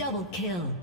double kill.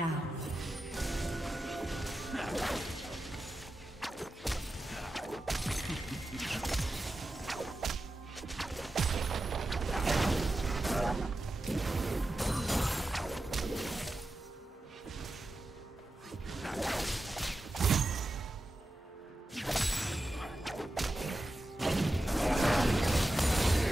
down.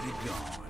Already gone.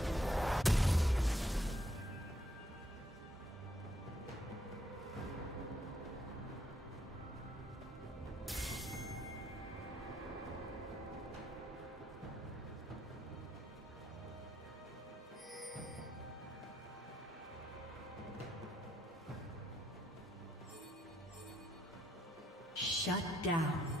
Shut down.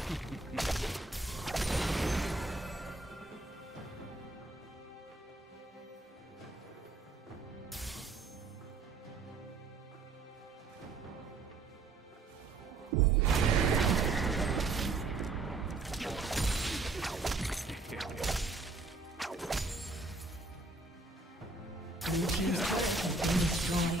Blue team's turret has been destroyed.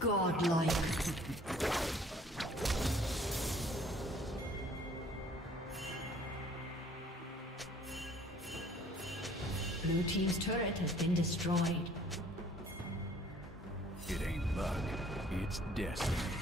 Godlike. Blue team's turret has been destroyed. It ain't luck. It's destiny.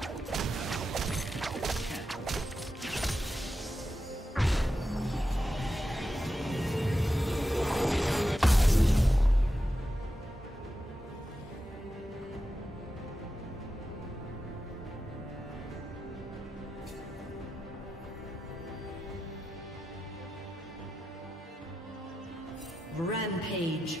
Rampage.